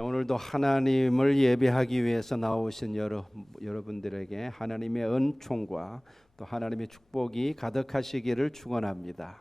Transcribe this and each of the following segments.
오늘도 하나님을 예배하기 위해서 나오신 여러, 여러분들에게 하나님의 은총과 또 하나님의 축복이 가득하시기를 축원합니다.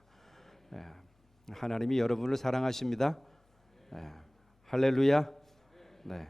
예, 하나님이 여러분을 사랑하십니다. 예, 할렐루야. 네.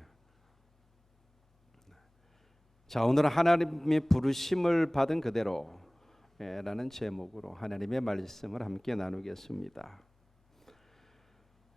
자 오늘 하나님의 부르심을 받은 그대로라는 제목으로 하나님의 말씀을 함께 나누겠습니다.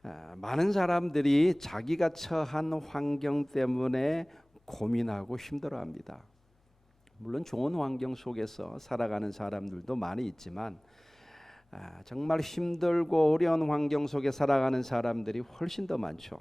아, 많은 사람들이 자기가 처한 환경 때문에 고민하고 힘들어합니다. 물론 좋은 환경 속에서 살아가는 사람들도 많이 있지만 아, 정말 힘들고 어려운 환경 속에 살아가는 사람들이 훨씬 더 많죠.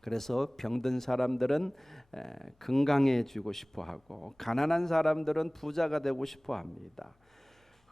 그래서 병든 사람들은 에, 건강해지고 싶어하고 가난한 사람들은 부자가 되고 싶어합니다.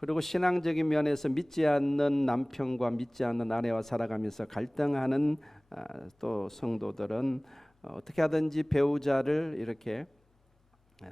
그리고 신앙적인 면에서 믿지 않는 남편과 믿지 않는 아내와 살아가면서 갈등하는 아, 또 성도들은 어떻게 하든지 배우자를 이렇게 아,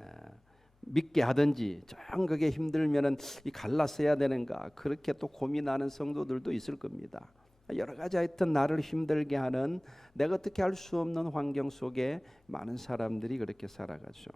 믿게 하든지 정 그게 힘들면은 이 갈라서야 되는가 그렇게 또 고민하는 성도들도 있을 겁니다. 여러 가지 하여튼 나를 힘들게 하는 내가 어떻게 할 수 없는 환경 속에 많은 사람들이 그렇게 살아가죠.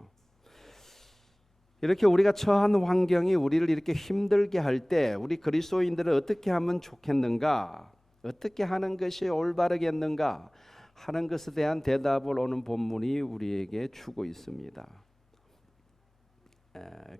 이렇게 우리가 처한 환경이 우리를 이렇게 힘들게 할 때 우리 그리스도인들은 어떻게 하면 좋겠는가? 어떻게 하는 것이 올바르겠는가? 하는 것에 대한 대답을 오는 본문이 우리에게 주고 있습니다.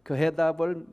그 해답을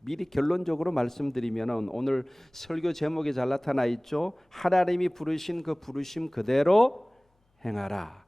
미리 결론적으로 말씀드리면 오늘 설교 제목에 잘 나타나 있죠. 하나님이 부르신 그 부르심 그대로 행하라.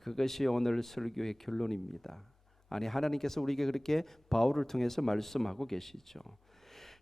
그것이 오늘 설교의 결론입니다. 아니 하나님께서 우리에게 그렇게 바울을 통해서 말씀하고 계시죠.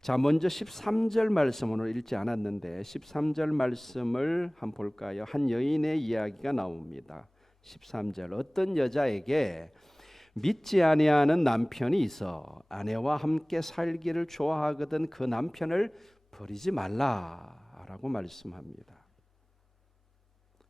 자, 먼저 13절 말씀 오늘 읽지 않았는데 13절 말씀을 한번 볼까요? 한 여인의 이야기가 나옵니다. 13절 어떤 여자에게 믿지 아니하는 남편이 있어 아내와 함께 살기를 좋아하거든 그 남편을 버리지 말라라고 말씀합니다.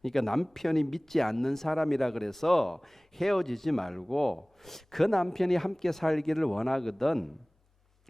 그러니까 남편이 믿지 않는 사람이라 그래서 헤어지지 말고 그 남편이 함께 살기를 원하거든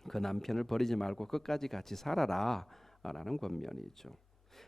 그 남편을 버리지 말고 끝까지 같이 살아라라는 권면이죠.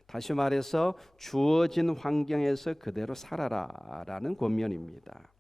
다시 말해서 주어진 환경에서 그대로 살아라라는 권면입니다.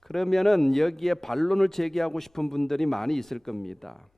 그러면은 여기에 반론을 제기하고 싶은 분들이 많이 있을 겁니다.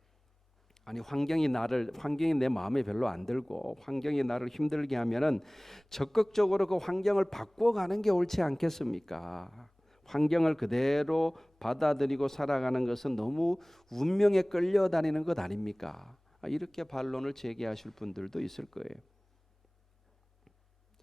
아니 환경이 나를 환경이 내 마음에 별로 안 들고 환경이 나를 힘들게 하면은 적극적으로 그 환경을 바꿔가는 게 옳지 않겠습니까? 환경을 그대로 받아들이고 살아가는 것은 너무 운명에 끌려다니는 것 아닙니까? 이렇게 반론을 제기하실 분들도 있을 거예요.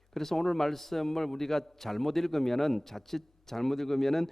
그래서 오늘 말씀을 우리가 잘못 읽으면은 자칫 잘못 읽으면은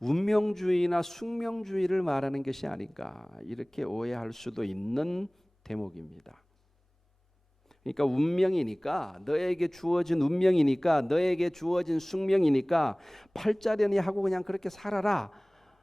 운명주의나 숙명주의를 말하는 것이 아닌가 이렇게 오해할 수도 있는 대목입니다. 그러니까 운명이니까 너에게 주어진 운명이니까 너에게 주어진 숙명이니까 팔자련이 하고 그냥 그렇게 살아라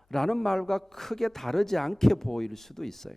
라는 말과 크게 다르지 않게 보일 수도 있어요.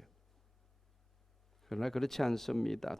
그러나 그렇지 않습니다.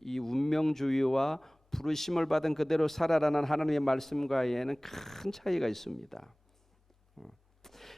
이 운명주의와 부르심을 받은 그대로 살아라는 하나님의 말씀과에는 큰 차이가 있습니다.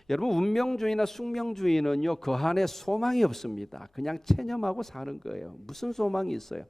여러분 운명주의나 숙명주의는요 그 안에 소망이 없습니다. 그냥 체념하고 사는 거예요. 무슨 소망이 있어요?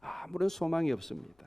아무런 소망이 없습니다.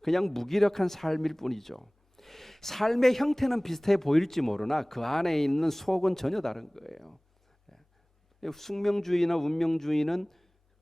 그냥 무기력한 삶일 뿐이죠. 삶의 형태는 비슷해 보일지 모르나 그 안에 있는 속은 전혀 다른 거예요. 예. 숙명주의나 운명주의는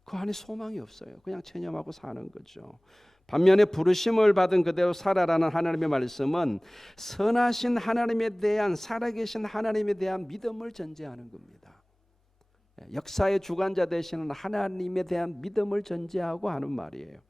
그 안에 소망이 없어요. 그냥 체념하고 사는 거죠. 반면에 부르심을 받은 그대로 살아라는 하나님의 말씀은 선하신 하나님에 대한 살아계신 하나님에 대한 믿음을 전제하는 겁니다. 예, 역사의 주관자 되시는 하나님에 대한 믿음을 전제하고 하는 말이에요.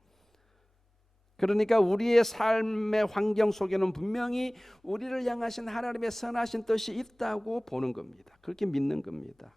그러니까 우리의 삶의 환경 속에는 분명히 우리를 향하신 하나님의 선하신 뜻이 있다고 보는 겁니다. 그렇게 믿는 겁니다.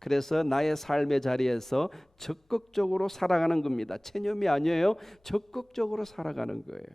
그래서 나의 삶의 자리에서 적극적으로 살아가는 겁니다. 체념이 아니에요. 적극적으로 살아가는 거예요.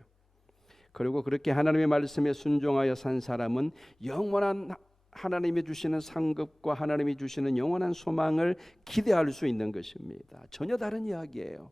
그리고 그렇게 하나님의 말씀에 순종하여 산 사람은 영원한 하나님이 주시는 상급과 하나님이 주시는 영원한 소망을 기대할 수 있는 것입니다. 전혀 다른 이야기예요.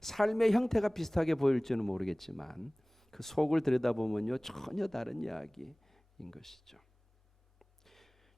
삶의 형태가 비슷하게 보일지는 모르겠지만 그 속을 들여다보면요 전혀 다른 이야기인 것이죠.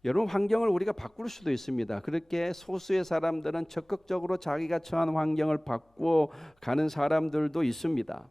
여러분 환경을 우리가 바꿀 수도 있습니다. 그렇게 소수의 사람들은 적극적으로 자기가 처한 환경을 바꾸어 가는 사람들도 있습니다.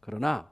그러나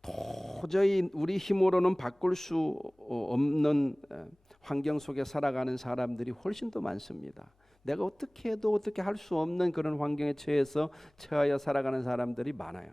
도저히 우리 힘으로는 바꿀 수 없는 어, 환경 속에 살아가는 사람들이 훨씬 더 많습니다. 내가 어떻게 해도 어떻게 할 수 없는 그런 환경에 처해서 처하여 살아가는 사람들이 많아요.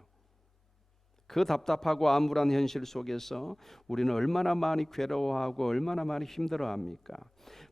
그 답답하고 암울한 현실 속에서 우리는 얼마나 많이 괴로워하고 얼마나 많이 힘들어합니까?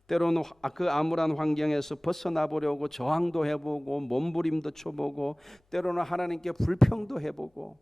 때로는 그 암울한 환경에서 벗어나 보려고 저항도 해보고 몸부림도 쳐보고 때로는 하나님께 불평도 해보고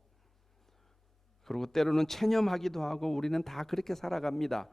그리고 때로는 체념하기도 하고 우리는 다 그렇게 살아갑니다.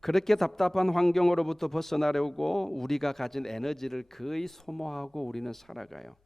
그렇게 답답한 환경으로부터 벗어나려고 우리가 가진 에너지를 거의 소모하고 우리는 살아가요.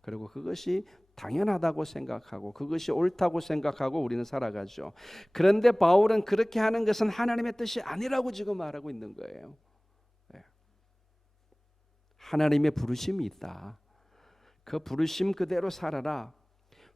그리고 그것이 당연하다고 생각하고 그것이 옳다고 생각하고 우리는 살아가죠. 그런데 바울은 그렇게 하는 것은 하나님의 뜻이 아니라고 지금 말하고 있는 거예요. 네. 하나님의 부르심이 있다. 그 부르심 그대로 살아라.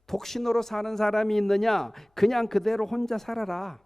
독신으로 사는 사람이 있느냐? 그냥 그대로 혼자 살아라.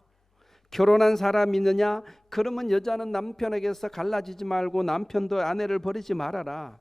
결혼한 사람 있느냐? 그러면 여자는 남편에게서 갈라지지 말고 남편도 아내를 버리지 말아라.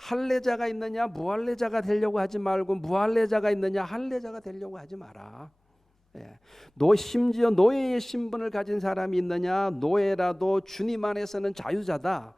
할례자가 있느냐? 무할례자가 되려고 하지 말고 무할례자가 있느냐? 할례자가 되려고 하지 마라. 예. 노 심지어 노예의 신분을 가진 사람이 있느냐? 노예라도 주님 안에서는 자유자다.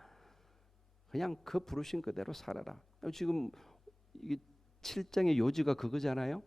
그냥 그 부르신 그대로 살아라. 지금 이 7장의 요지가 그거잖아요.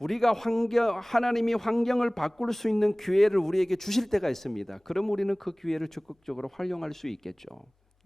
우리가 환경 하나님이 환경을 바꿀 수 있는 기회를 우리에게 주실 때가 있습니다. 그럼 우리는 그 기회를 적극적으로 활용할 수 있겠죠.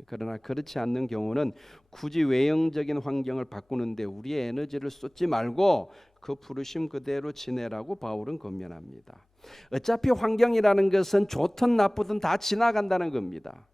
그러나 그렇지 않는 경우는 굳이 외형적인 환경을 바꾸는데 우리의 에너지를 쏟지 말고 그 부르심 그대로 지내라고 바울은 권면합니다. 어차피 환경이라는 것은 좋든 나쁘든 다 지나간다는 겁니다.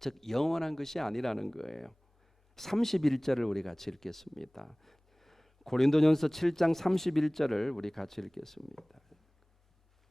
즉 영원한 것이 아니라는 거예요. 31절을 우리 같이 읽겠습니다. 고린도전서 7장 31절을 우리 같이 읽겠습니다.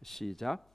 시작.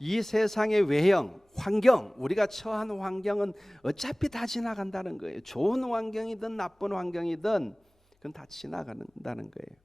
이 세상의 외형, 환경, 우리가 처한 환경은 어차피 다 지나간다는 거예요. 좋은 환경이든 나쁜 환경이든 그건 다 지나간다는 거예요.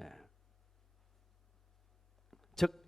예. 즉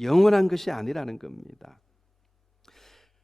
영원한 것이 아니라는 겁니다.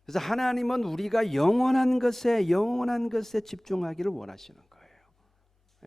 그래서 하나님은 우리가 영원한 것에 영원한 것에 집중하기를 원하시는 거예요.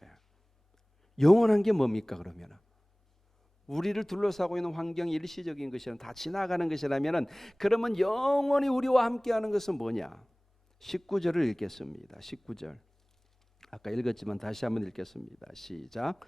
예. 영원한 게 뭡니까 그러면? 우리를 둘러싸고 있는 환경이 일시적인 것이라면 다 지나가는 것이라면 그러면 영원히 우리와 함께하는 것은 뭐냐? 19절을 읽겠습니다. 19절. 아까 읽었지만 다시 한번 읽겠습니다. 시작.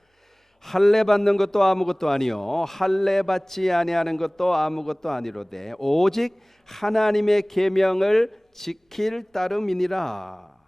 할례 받는 것도 아무것도 아니요 할례 받지 아니하는 것도 아무것도 아니로되 오직 하나님의 계명을 지킬 따름이니라.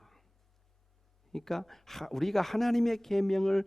그러니까 우리가 하나님의 계명을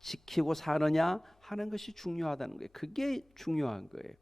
지키고 사느냐 하는 것이 중요하다는 거예요. 그게 중요한 거예요.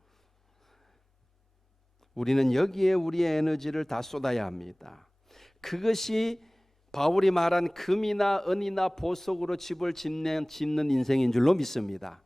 우리는 여기에 우리의 에너지를 다 쏟아야 합니다. 그것이 바울이 말한 금이나 은이나 보석으로 집을 짓는, 짓는 인생인 줄로 믿습니다.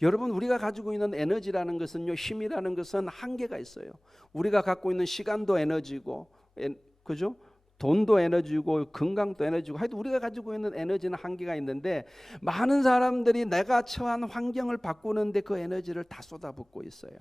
여러분 우리가 가지고 있는 에너지라는 것은요 힘이라는 것은 한계가 있어요. 우리가 갖고 있는 시간도 에너지고 에, 그죠? 돈도 에너지고 건강도 에너지고 하여튼 우리가 가지고 있는 에너지는 한계가 있는데 많은 사람들이 내가 처한 환경을 바꾸는데 그 에너지를 다 쏟아붓고 있어요.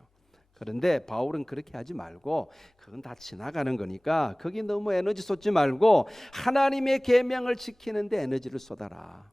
그런데 바울은 그렇게 하지 말고 그건 다 지나가는 거니까 거기 너무 에너지 쏟지 말고 하나님의 계명을 지키는데 에너지를 쏟아라.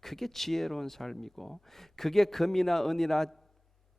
그게 지혜로운 삶이고 그게 금이나 은이나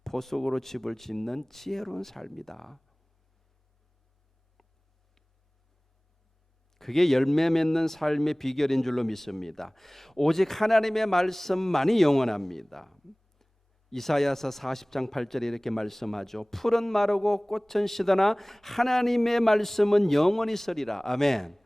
보석으로 집을 짓는 지혜로운 삶이다. 그게 열매 맺는 삶의 비결인 줄로 믿습니다. 오직 하나님의 말씀만이 영원합니다. 이사야서 40장 8절에 이렇게 말씀하죠. 풀은 마르고 꽃은 시드나 하나님의 말씀은 영원히 서리라. 아멘.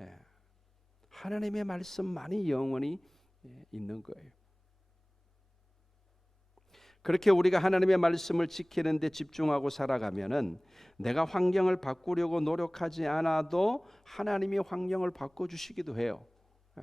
예. 하나님의 말씀만이 영원히 예, 있는 거예요. 그렇게 우리가 하나님의 말씀을 지키는데 집중하고 살아가면은 내가 환경을 바꾸려고 노력하지 않아도 하나님이 환경을 바꿔 주시기도 해요. 예.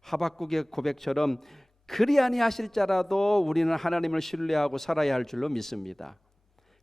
하박국의 고백처럼 그리 아니하실 자라도 우리는 하나님을 신뢰하고 살아야 할 줄로 믿습니다.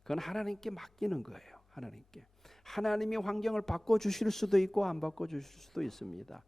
그건 하나님께 맡기는 거예요. 하나님께. 하나님이 환경을 바꿔 주실 수도 있고 안 바꿔 주실 수도 있습니다.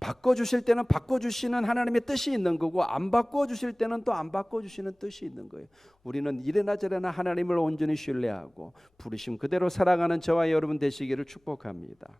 바꿔 주실 때는 바꿔 주시는 하나님의 뜻이 있는 거고 안 바꿔 주실 때는 또 안 바꿔 주시는 뜻이 있는 거예요. 우리는 이래나 저래나 하나님을 온전히 신뢰하고 부르심 그대로 살아가는 저와 여러분 되시기를 축복합니다.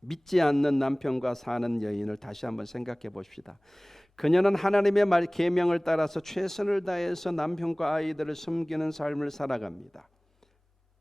믿지 않는 남편과 사는 여인을 다시 한번 생각해 봅시다. 그녀는 하나님의 말 계명을 따라서 최선을 다해서 남편과 아이들을 섬기는 삶을 살아갑니다.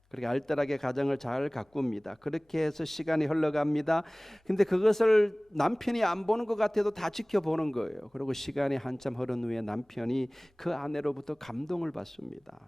그렇게 알뜰하게 가정을 잘 가꿉니다. 그렇게 해서 시간이 흘러갑니다. 근데 그것을 남편이 안 보는 것 같아도 다 지켜보는 거예요. 그리고 시간이 한참 흐른 후에 남편이 그 아내로부터 감동을 받습니다.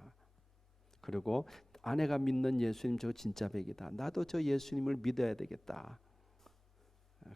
그리고 아내가 믿는 예수님 저 진짜 백이다. 나도 저 예수님을 믿어야 되겠다.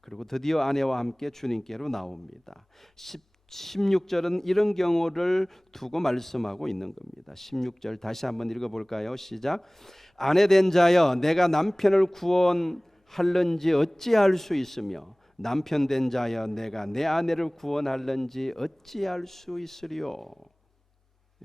그리고 드디어 아내와 함께 주님께로 나옵니다. 16절은 이런 경우를 두고 말씀하고 있는 겁니다. 16절 다시 한번 읽어 볼까요? 시작. 아내 된 자여 내가 남편을 구원할는지 어찌할 수 있으며 남편 된 자여 내가 내 아내를 구원할는지 어찌할 수 있으리요.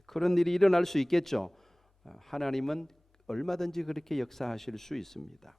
그런 일이 일어날 수 있겠죠. 하나님은 얼마든지 그렇게 역사하실 수 있습니다.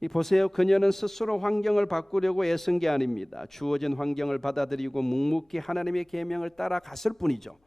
이 보세요. 그녀는 스스로 환경을 바꾸려고 애쓴 게 아닙니다. 주어진 환경을 받아들이고 묵묵히 하나님의 계명을 따라갔을 뿐이죠.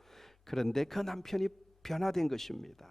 그런데 그 남편이 변화된 것입니다.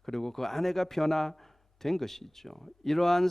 그리고 그 아내가 변화된 것이죠. 이러한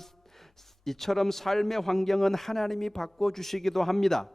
이처럼 삶의 환경은 하나님이 바꿔 주시기도 합니다.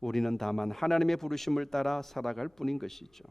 우리는 다만 하나님의 부르심을 따라 살아갈 뿐인 것이죠.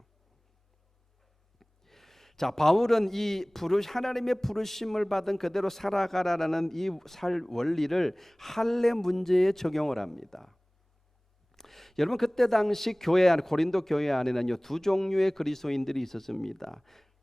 자, 바울은 이 부르 하나님의 부르심을 받은 그대로 살아가라라는 이 살 원리를 할례 문제에 적용을 합니다. 여러분 그때 당시 교회 안 고린도 교회 안에는요 두 종류의 그리스도인들이 있었습니다.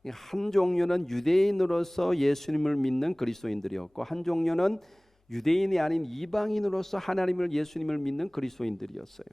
한 종류는 유대인으로서 예수님을 믿는 그리스도인들이었고 한 종류는 유대인이 아닌 이방인으로서 하나님을 예수님을 믿는 그리스도인들이었어요.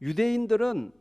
유대인들은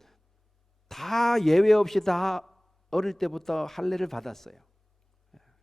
다 예외 없이 다 어릴 때부터 할례를 받았어요.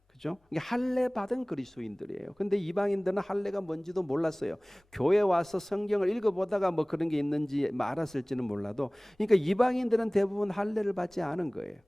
그죠? 이게 할례 받은 그리스도인들이에요. 근데 이방인들은 할례가 뭔지도 몰랐어요. 교회 와서 성경을 읽어 보다가 뭐 그런 게 있는지 뭐 알았을지는 몰라도, 그러니까 이방인들은 대부분 할례를 받지 않은 거예요.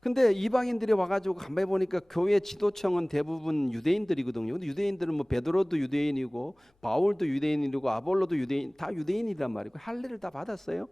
근데 이방인들이 와가지고 간만에 보니까 교회 지도청은 대부분 유대인들이거든요. 근데 유대인들은 뭐 베드로도 유대인이고 바울도 유대인이고 아볼로도 유대인 다 유대인이란 말이고 할례를 다 받았어요.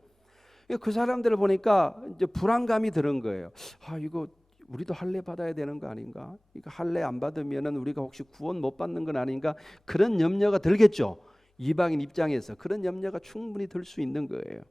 그 사람들을 보니까 이제 불안감이 드는 거예요. 아 이거 우리도 할례 받아야 되는 거 아닌가? 이거 할례 안 받으면은 우리가 혹시 구원 못 받는 건 아닌가? 그런 염려가 들겠죠. 이방인 입장에서 그런 염려가 충분히 들 수 있는 거예요.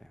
예.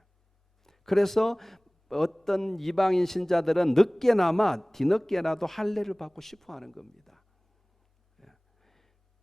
그래서 어떤 이방인 신자들은 늦게나마 뒤늦게라도 할례를 받고 싶어 하는 겁니다.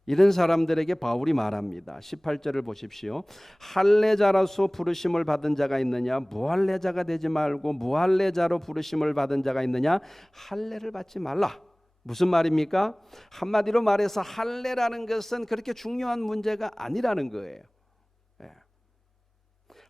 이런 사람들에게 바울이 말합니다. 18절을 보십시오. 할례자로서 부르심을 받은 자가 있느냐? 무할례자가 되지 말고 무할례자로 부르심을 받은 자가 있느냐? 할례를 받지 말라. 무슨 말입니까? 한마디로 말해서 할례라는 것은 그렇게 중요한 문제가 아니라는 거예요.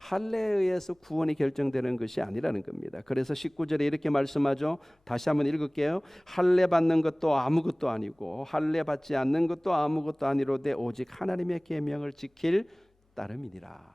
할례에 의해서 구원이 결정되는 것이 아니라는 겁니다. 그래서 19절에 이렇게 말씀하죠. 다시 한번 읽을게요. 할례 받는 것도 아무것도 아니고 할례 받지 않는 것도 아무것도 아니로되 오직 하나님의 계명을 지킬 따름이니라.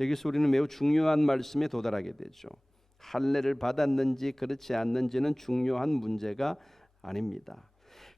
여기서 우리는 매우 중요한 말씀에 도달하게 되죠. 할례를 받았는지 그렇지 않는지는 중요한 문제가 아닙니다.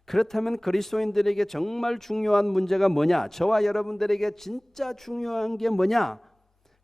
그렇다면 그리스도인들에게 정말 중요한 문제가 뭐냐? 저와 여러분들에게 진짜 중요한 게 뭐냐?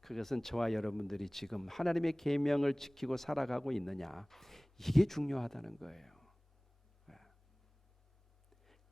그것은 저와 여러분들이 지금 하나님의 계명을 지키고 살아가고 있느냐? 이게 중요하다는 거예요.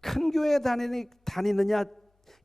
큰 교회 다니니, 다니느냐,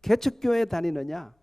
개척 교회 다니느냐,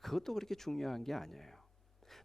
그것도 그렇게 중요한 게 아니에요.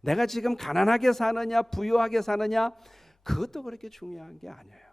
내가 지금 가난하게 사느냐, 부유하게 사느냐, 그것도 그렇게 중요한 게 아니에요.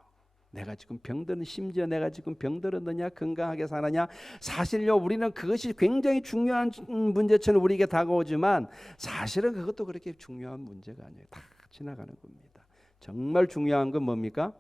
내가 지금 병드는 심지어 내가 지금 병들었느냐 건강하게 사느냐? 사실요 우리는 그것이 굉장히 중요한 문제처럼 우리에게 다가오지만 사실은 그것도 그렇게 중요한 문제가 아니에요. 다 지나가는 겁니다. 정말 중요한 건 뭡니까?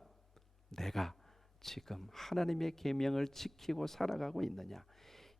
내가 지금 하나님의 계명을 지키고 살아가고 있느냐?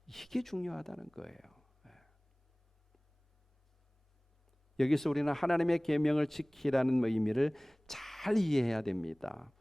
이게 중요하다는 거예요. 예. 여기서 우리는 하나님의 계명을 지키라는 의미를 잘 이해해야 됩니다.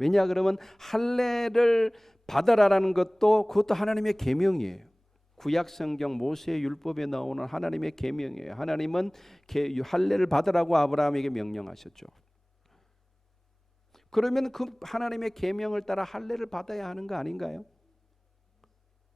왜냐 그러면 할례를 받아라라는 것도 그것도 하나님의 계명이에요. 구약 성경 모세의 율법에 나오는 하나님의 계명이에요. 하나님은 할례를 받으라고 아브라함에게 명령하셨죠. 그러면 그 하나님의 계명을 따라 할례를 받아야 하는 거 아닌가요?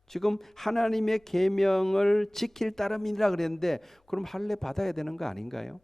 지금 하나님의 계명을 지킬 따름이라 그랬는데 그럼 할례 받아야 되는 거 아닌가요?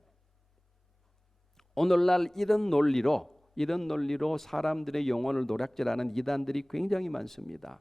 오늘날 이런 논리로 이런 논리로 사람들의 영혼을 노략질하는 이단들이 굉장히 많습니다.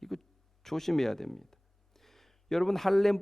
이거 조심해야 됩니다. 여러분 할례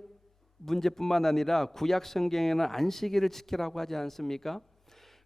문제뿐만 아니라 구약 성경에는 안식일을 지키라고 하지 않습니까?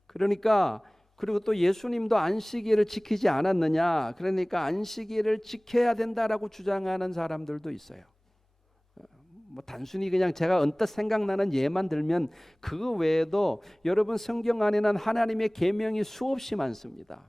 그러니까 그리고 또 예수님도 안식일을 지키지 않았느냐? 그러니까 안식일을 지켜야 된다라고 주장하는 사람들도 있어요. 뭐 단순히 그냥 제가 언뜻 생각나는 예만 들면 그 외에도 여러분 성경 안에는 하나님의 계명이 수없이 많습니다.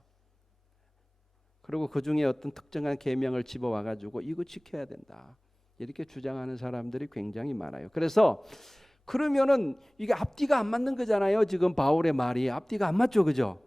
그리고 그 중에 어떤 특정한 계명을 집어와 가지고 이거 지켜야 된다. 이렇게 주장하는 사람들이 굉장히 많아요. 그래서 그러면은 이게 앞뒤가 안 맞는 거잖아요. 지금 바울의 말이 앞뒤가 안 맞죠. 그죠?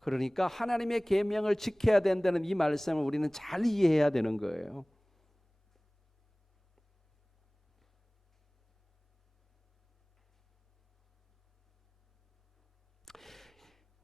그러니까 하나님의 계명을 지켜야 된다는 이 말씀을 우리는 잘 이해해야 되는 거예요.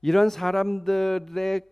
이런 사람들의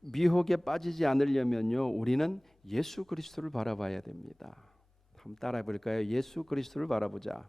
미혹에 빠지지 않으려면요, 우리는 예수 그리스도를 바라봐야 됩니다. 한번 따라해 볼까요? 예수 그리스도를 바라보자.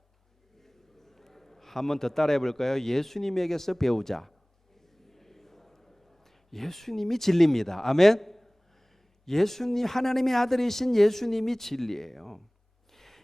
한번 더 따라해 볼까요? 예수님에게서 배우자. 예수님이 진리입니다. 아멘. 예수님 하나님의 아들이신 예수님이 진리예요.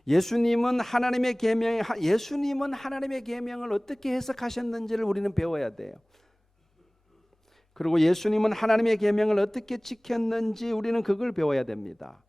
예수님은 하나님의 계명 예수님은 하나님의 계명을 어떻게 해석하셨는지를 우리는 배워야 돼요. 그리고 예수님은 하나님의 계명을 어떻게 지켰는지 우리는 그걸 배워야 됩니다.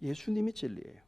예수님이 진리예요.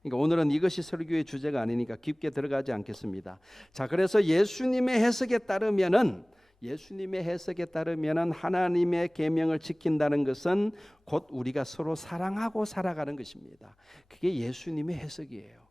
그러니까 오늘은 이것이 설교의 주제가 아니니까 깊게 들어가지 않겠습니다. 자, 그래서 예수님의 해석에 따르면은 예수님의 해석에 따르면은 하나님의 계명을 지킨다는 것은 곧 우리가 서로 사랑하고 살아가는 것입니다. 그게 예수님의 해석이에요.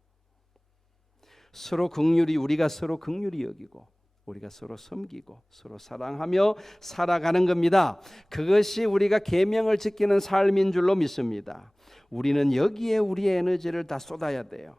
서로 긍휼히 우리가 서로 긍휼히 여기고 우리가 서로 섬기고 서로 사랑하며 살아가는 겁니다. 그것이 우리가 계명을 지키는 삶인 줄로 믿습니다. 우리는 여기에 우리의 에너지를 다 쏟아야 돼요.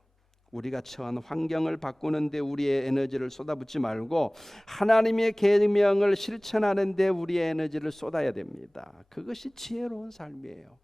우리가 처한 환경을 바꾸는데 우리의 에너지를 쏟아붓지 말고 하나님의 계명을 실천하는데 우리의 에너지를 쏟아야 됩니다. 그것이 지혜로운 삶이에요.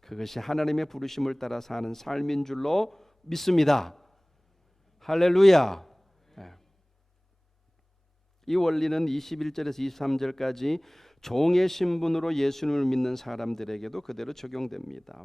그것이 하나님의 부르심을 따라 사는 삶인 줄로 믿습니다. 할렐루야. 예. 이 원리는 21절에서 23절까지 종의 신분으로 예수님을 믿는 사람들에게도 그대로 적용됩니다.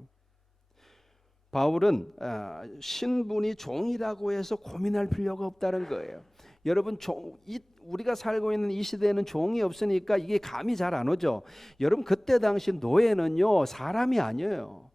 바울은 아, 신분이 종이라고 해서 고민할 필요가 없다는 거예요. 여러분 종, 이, 우리가 살고 있는 이 시대에는 종이 없으니까 이게 감이 잘 안 오죠. 여러분 그때 당시 노예는요 사람이 아니에요.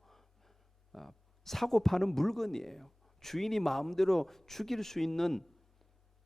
아, 사고 파는 물건이에요. 주인이 마음대로 죽일 수 있는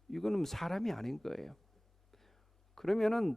이거는 사람이 아닌 거예요. 그러면은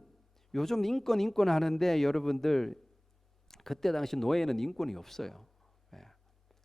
요즘 인권 인권 하는데 여러분들 그때 당시 노예는 인권이 없어요. 예.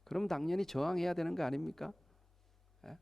그럼 당연히 저항해야 되는 거 아닙니까? 예?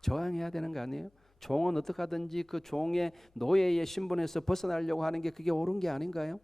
저항해야 되는 거 아니에요? 종은 어떻게 하든지 그 종의 노예의 신분에서 벗어나려고 하는 게 그게 옳은 게 아닌가요?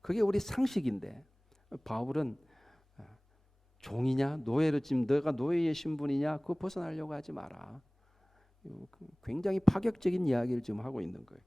그게 우리 상식인데 바울은 종이냐 노예로 지금 너가 노예의 신분이냐 그거 벗어나려고 하지 마라. 그 굉장히 파격적인 이야기를 지금 하고 있는 거예요.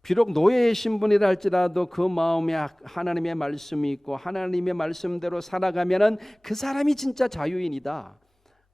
비록 노예의 신분이라 할지라도 그 마음에 하나님의 말씀이 있고 하나님의 말씀대로 살아가면은 그 사람이 진짜 자유인이다.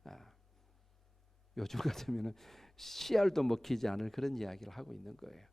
아, 요즘 같으면은 씨알도 먹히지 않을 그런 이야기를 하고 있는 거예요.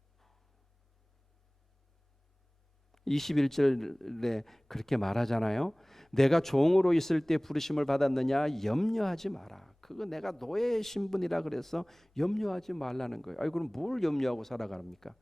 21절에 그렇게 말하잖아요. 내가 종으로 있을 때 부르심을 받았느냐 염려하지 마라. 그거 내가 노예 신분이라 그래서 염려하지 말라는 거예요. 아이 그럼 뭘 염려하고 살아갑니까?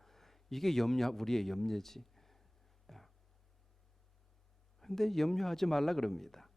이게 염려 우리의 염려지. 근데 염려하지 말라 그럽니다.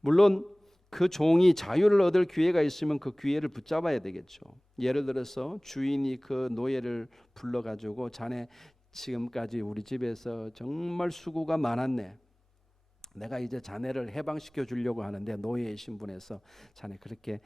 물론 그 종이 자유를 얻을 기회가 있으면 그 기회를 붙잡아야 되겠죠. 예를 들어서 주인이 그 노예를 불러 가지고 자네 지금까지 우리 집에서 정말 수고가 많았네. 내가 이제 자네를 해방시켜 주려고 하는데 노예의 신분에서 자네 그렇게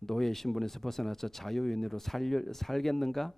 노예의 신분에서 벗어나서 자유인으로 살 살겠는가?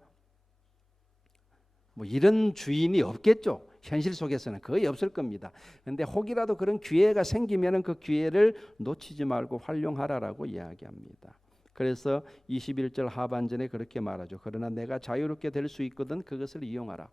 뭐 이런 주인이 없겠죠. 현실 속에서는 거의 없을 겁니다. 근데 혹이라도 그런 기회가 생기면은 그 기회를 놓치지 말고 활용하라라고 이야기합니다. 그래서 21절 하반전에 그렇게 말하죠. 그러나 내가 자유롭게 될 수 있거든 그것을 이용하라.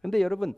근데 여러분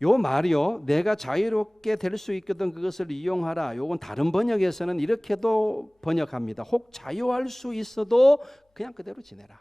요 말이요. 내가 자유롭게 될 수 있거든 그것을 이용하라. 요건 다른 번역에서는 이렇게도 번역합니다. 혹 자유할 수 있어도 그냥 그대로 지내라.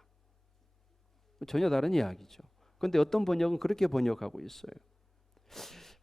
전혀 다른 이야기죠. 근데 어떤 번역은 그렇게 번역하고 있어요.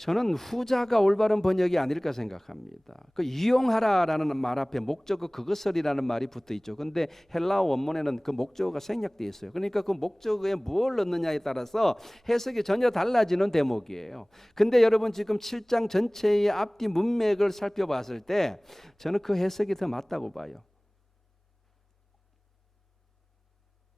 저는 후자가 올바른 번역이 아닐까 생각합니다. 그 이용하라라는 말 앞에 목적어 그것을이라는 말이 붙어 있죠. 근데 헬라어 원문에는 그 목적어가 생략되어 있어요. 그러니까 그 목적어에 뭘 넣느냐에 따라서 해석이 전혀 달라지는 대목이에요. 근데 여러분 지금 7장 전체의 앞뒤 문맥을 살펴봤을 때 저는 그 해석이 더 맞다고 봐요.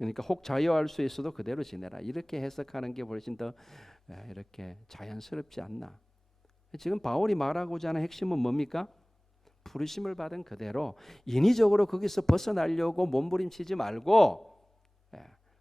그러니까 혹 자유할 수 있어도 그대로 지내라. 이렇게 해석하는 게 훨씬 더 이렇게 자연스럽지 않나. 지금 바울이 말하고자 하는 핵심은 뭡니까? 부르심을 받은 그대로 인위적으로 거기서 벗어나려고 몸부림치지 말고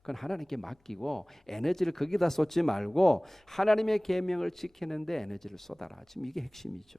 그건 하나님께 맡기고 에너지를 거기다 쏟지 말고 하나님의 계명을 지키는데 에너지를 쏟아라. 지금 이게 핵심이죠.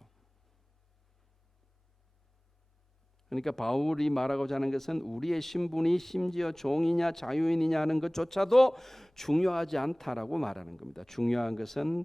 그러니까 바울이 말하고자 하는 것은 우리의 신분이 심지어 종이냐 자유인이냐 하는 것조차도 중요하지 않다라고 말하는 겁니다. 중요한 것은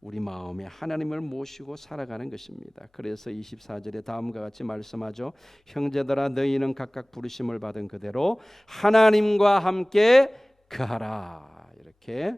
우리 마음에 하나님을 모시고 살아가는 것입니다. 그래서 24절에 다음과 같이 말씀하죠. 형제들아 너희는 각각 부르심을 받은 그대로 하나님과 함께 거하라. 이렇게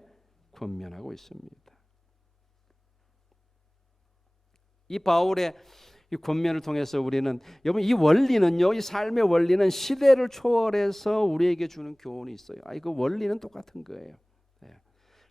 권면하고 있습니다. 이 바울의 이 권면을 통해서 우리는 여러분 이 원리는요, 이 삶의 원리는 시대를 초월해서 우리에게 주는 교훈이 있어요. 아, 이거 원리는 똑같은 거예요. 네.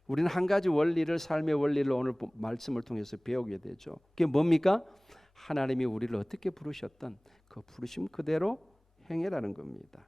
우리는 한 가지 원리를 삶의 원리를 오늘 말씀을 통해서 배우게 되죠. 그게 뭡니까? 하나님이 우리를 어떻게 부르셨던 그 부르심 그대로 행해라는 겁니다.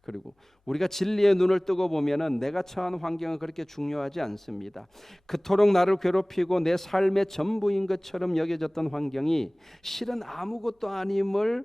그리고 우리가 진리의 눈을 뜨고 보면은 내가 처한 환경은 그렇게 중요하지 않습니다. 그토록 나를 괴롭히고 내 삶의 전부인 것처럼 여겨졌던 환경이 실은 아무것도 아님을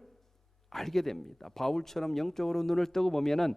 알게 됩니다. 바울처럼 영적으로 눈을 뜨고 보면은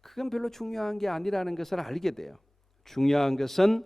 그건 별로 중요한 게 아니라는 것을 알게 돼요. 중요한 것은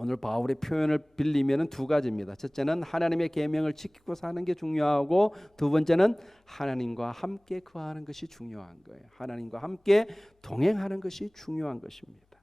오늘 바울의 표현을 빌리면 두 가지입니다. 첫째는 하나님의 계명을 지키고 사는 게 중요하고 두 번째는 하나님과 함께 거하는 것이 중요한 거예요. 하나님과 함께 동행하는 것이 중요한 것입니다.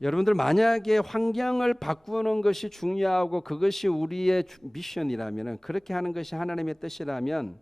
여러분들 만약에 환경을 바꾸는 것이 중요하고 그것이 우리의 미션이라면 그렇게 하는 것이 하나님의 뜻이라면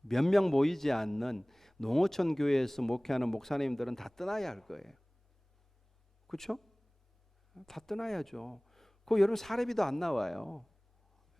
몇 명 모이지 않는 농어촌 교회에서 목회하는 목사님들은 다 떠나야 할 거예요. 그렇죠? 다 떠나야죠. 그 여러분 사례비도 안 나와요.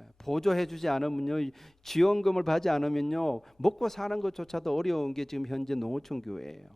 예, 보조해주지 않으면요, 지원금을 받지 않으면요, 먹고 사는 것조차도 어려운 게 지금 현재 농어촌 교회예요.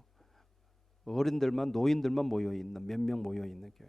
어른들만 노인들만 모여 있는 몇 명 모여 있는 교회.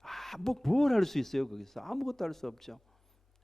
아, 뭐뭘 할 수 있어요 거기서 아무것도 할 수 없죠.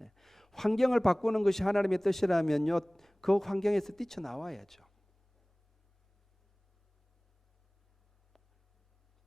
예, 환경을 바꾸는 것이 하나님의 뜻이라면요, 그 환경에서 뛰쳐 나와야죠.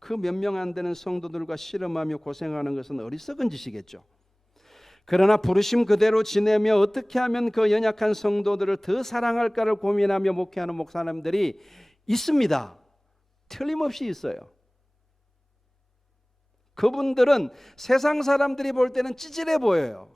그 몇 명 안 되는 성도들과 씨름하며 고생하는 것은 어리석은 짓이겠죠. 그러나 부르심 그대로 지내며 어떻게 하면 그 연약한 성도들을 더 사랑할까를 고민하며 목회하는 목사님들이 있습니다. 틀림없이 있어요. 그분들은 세상 사람들이 볼 때는 찌질해 보여요.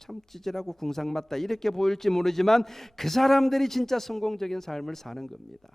참 찌질하고 궁상 맞다 이렇게 보일지 모르지만 그 사람들이 진짜 성공적인 삶을 사는 겁니다.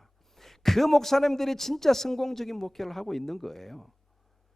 그 목사님들이 진짜 성공적인 목회를 하고 있는 거예요.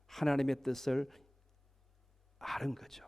하나님의 뜻을 아는 거죠.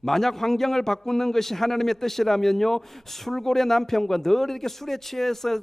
만약 환경을 바꾸는 것이 하나님의 뜻이라면요, 술고래 남편과 늘 이렇게 술에 취해서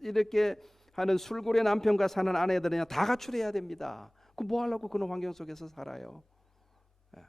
이렇게 하는 술고래 남편과 사는 아내들은 다 가출해야 됩니다. 그 뭐 하려고 그런 환경 속에서 살아요? 예,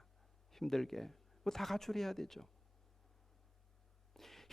힘들게. 다 가출해야 되죠.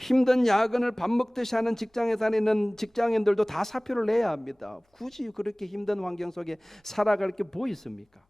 힘든 야근을 밥 먹듯이 하는 직장에 다니는 직장인들도 다 사표를 내야 합니다. 굳이 그렇게 힘든 환경 속에 살아갈 게 뭐 있습니까?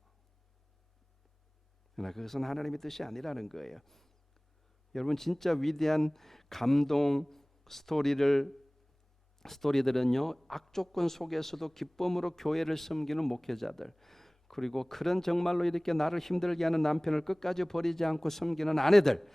그러나 그것은 하나님의 뜻이 아니라는 거예요. 여러분 진짜 위대한 감동 스토리를 스토리들은요 악조건 속에서도 기쁨으로 교회를 섬기는 목회자들 그리고 그런 정말로 이렇게 나를 힘들게 하는 남편을 끝까지 버리지 않고 섬기는 아내들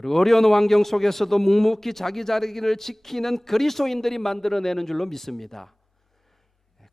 그리고 어려운 환경 속에서도 묵묵히 자기 자리를 지키는 그리스도인들이 만들어내는 줄로 믿습니다.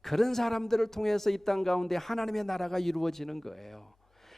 그런 사람들을 통해서 이 땅 가운데 하나님의 나라가 이루어지는 거예요.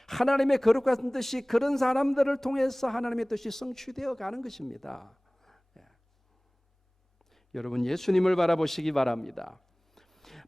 하나님의 거룩한 뜻이 그런 사람들을 통해서 하나님의 뜻이 성취되어 가는 것입니다. 예. 여러분 예수님을 바라보시기 바랍니다.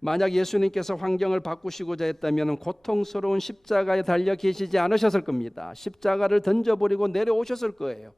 만약 예수님께서 환경을 바꾸시고자 했다면 고통스러운 십자가에 달려 계시지 않으셨을 겁니다. 십자가를 던져버리고 내려오셨을 거예요.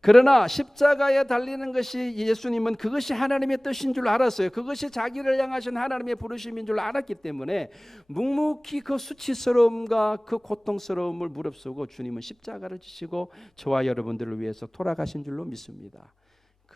그러나 십자가에 달리는 것이 예수님은 그것이 하나님의 뜻인 줄 알았어요. 그것이 자기를 향하신 하나님의 부르심인 줄 알았기 때문에 묵묵히 그 수치스러움과 그 고통스러움을 무릅쓰고 주님은 십자가를 지시고 저와 여러분들을 위해서 돌아가신 줄로 믿습니다.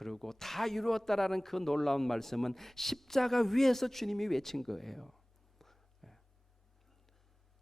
그리고 다 이루었다라는 그 놀라운 말씀은 십자가 위에서 주님이 외친 거예요.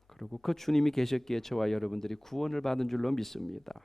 그리고 그 주님이 계셨기에 저와 여러분들이 구원을 받은 줄로 믿습니다.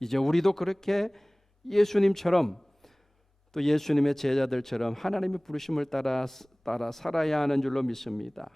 이제 우리도 그렇게 예수님처럼 또 예수님의 제자들처럼 하나님의 부르심을 따라 따라 살아야 하는 줄로 믿습니다.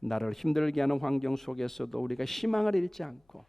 나를 힘들게 하는 환경 속에서도 우리가 희망을 잃지 않고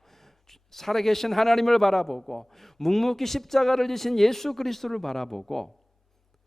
살아계신 하나님을 바라보고 묵묵히 십자가를 지신 예수 그리스도를 바라보고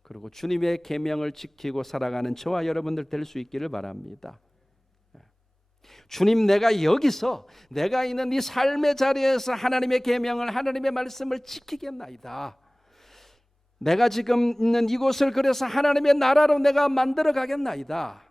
그리고 주님의 계명을 지키고 살아가는 저와 여러분들 될 수 있기를 바랍니다. 주님 내가 여기서 내가 있는 이 삶의 자리에서 하나님의 계명을 하나님의 말씀을 지키겠나이다. 내가 지금 있는 이곳을 그래서 하나님의 나라로 내가 만들어 가겠나이다.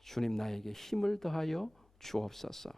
주님 나에게 힘을 더하여 주옵소서.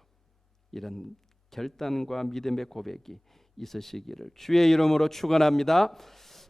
이런 결단과 믿음의 고백이 있으시기를 주의 이름으로 축원합니다.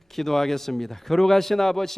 기도하겠습니다. 거룩하신 아버지